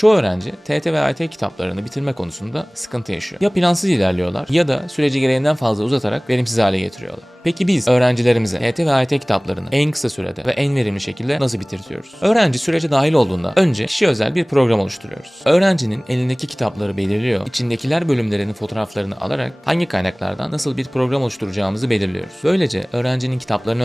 Çoğu öğrenci TET ve AYT kitaplarını bitirme konusunda sıkıntı yaşıyor. Ya plansız ilerliyorlar ya da süreci gereğinden fazla uzatarak verimsiz hale getiriyorlar. Peki biz öğrencilerimize TET ve AYT kitaplarını en kısa sürede ve en verimli şekilde nasıl bitirtiyoruz? Öğrenci sürece dahil olduğunda önce kişi özel bir program oluşturuyoruz. Öğrencinin elindeki kitapları belirliyor, içindekiler bölümlerinin fotoğraflarını alarak hangi kaynaklardan nasıl bir program oluşturacağımızı belirliyoruz. Böylece öğrencinin kitaplarına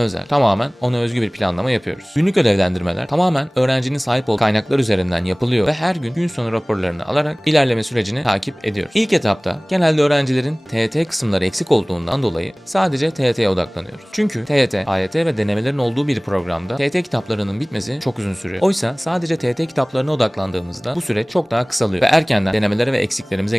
özel, tamamen ona özgü bir planlama yapıyoruz. Günlük ödevlendirmeler tamamen öğrencinin sahip olduğu kaynaklar üzerinden yapılıyor ve her gün gün sonu raporlarını alarak ilerleme sürecini takip ediyoruz. İlk etapta genelde öğrencilerin TET kısımları eksik olduğundan dolayı sadece TET'ye odaklanıyoruz. Çünkü TET, AYT ve denemelerin olduğu bir programda TET kitaplarının bitmesi çok uzun sürüyor. Oysa sadece TET kitaplarına odaklandığımızda bu süreç çok daha kısalıyor ve erkenden denemelere ve eksiklerimize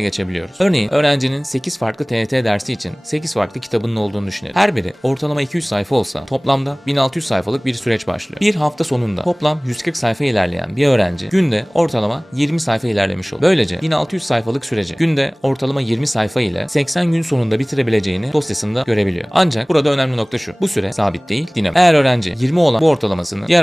geçebiliyoruz. Örneğin öğrencinin 8 farklı TET dersi için 8 farklı kitabının olduğunu düşünelim. Her biri ortalama 200 sayfa olsa toplamda 1600 sayfalık bir süreç başlıyor. Bir hafta sonunda toplam 140 sayfa ilerleyen bir öğrenci günde ortalama 20 sayfa ilerlemiş oluyor. Böylece 1600 sayfalık süreci günde ortalama 20 sayfa ile 80 gün sonunda bitirebileceğini dosyasında görebiliyor. Ancak burada önemli nokta şu. Bu süre sabit değil, dinamik. Eğer öğrenci 20 olan bu ortalamasını diğer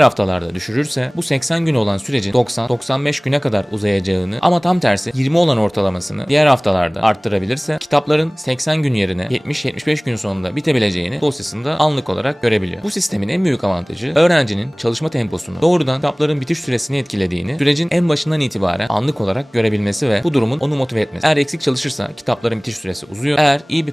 haftalarda düşürürse bu 80 gün olan sürecin 90-95 güne kadar uzayacağını ama tam tersi 20 olan ortalamasını diğer haftalarda arttırabilirse kitapların 80 gün yerine 70-75 gün sonunda bitebileceğini dosyasında anlık olarak görebiliyor. Bu sistemin en büyük avantajı öğrencinin çalışma temposunu doğrudan kitapların bitiş süresini etkilediğini sürecin en başından itibaren anlık olarak görebilmesi ve bu durumun onu motive etmesi. Eğer eksik çalışırsa kitapların bitiş süresi uzuyor. Eğer iyi bir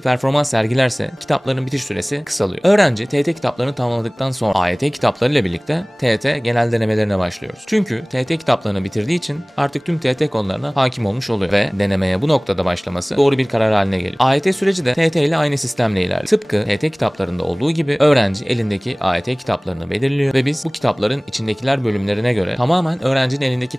performans sergilerse kitapların bitiş süresi kısalıyor. Öğrenci TET kitaplarını tamamladıktan sonra AYT kitaplarıyla birlikte TET genel denemelerine başlıyoruz. Çünkü TET kitaplarını bitirdiği için artık tüm TET konularına hakim olmuş oluyor ve denemeye bu noktada başlaması doğru bir karar haline geliyor. AYT süreci de TET ile aynı sistemle ilerliyor. Tıpkı TET kitaplarında olduğu gibi öğrenci elindeki AYT kitaplarını belirliyor ve biz bu kitapların içindekiler bölümlerine göre tamamen öğrencinin elindeki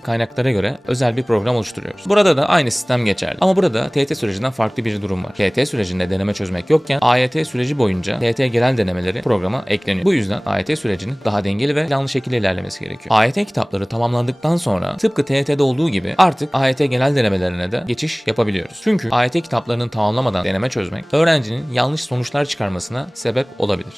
kaynaklara göre özel bir program oluşturuyoruz. Burada da aynı sistem geçerli. Ama burada TET sürecinden farklı bir durum var. TET sürecinde deneme çözmek yokken AYT süreci boyunca TET genel denemeleri programa ekleniyor. Bu yüzden AYT sürecinin daha dengeli ve planlı şekilde ilerlemesi gerekiyor. AYT kitapları tamamlandıktan sonra tıpkı TET'de olduğu gibi artık AYT genel denemelerine de geçiş yapabiliyoruz. Çünkü AYT kitaplarını tamamlamadan deneme çözmek öğrencinin yanlış sonuçlar çıkarmasına sebep olabilir.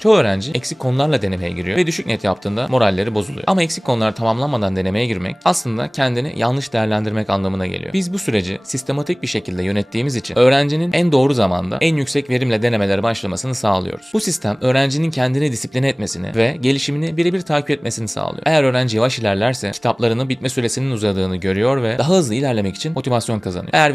Çoğu öğrenci eksik konularla denemeye giriyor ve düşük net yaptığında moralleri bozuluyor. Ama eksik konular tamamlanmadan denemeye girmek aslında kendini yanlış değerlendirmek anlamına geliyor. Biz bu süreci sistematik bir şekilde yönettiğimiz için öğrencinin en doğru zamanda en yüksek verimle denemelere başlamasını sağlıyoruz. Bu sistem öğrencinin kendini disipline etmesini ve gelişimini birebir takip etmesini sağlıyor. Eğer öğrenci yavaş ilerlerse kitaplarının bitme süresinin uzadığını görüyor ve daha hızlı ilerlemek için motivasyon kazanıyor. Eğer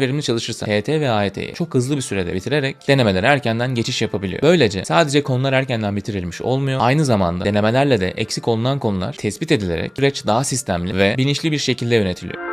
verimli çalışırsa TET ve AYT'yi çok hızlı bir sürede bitirerek denemelere erkenden geçiş yapabiliyor. Böylece sadece konular erkenden bitirilmiş olmuyor. Aynı zamanda denemelerle de eksik olunan konular tespit edilerek süreç daha sistemli ve bilinçli bir şekilde yönetiliyor.